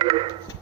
Thank you.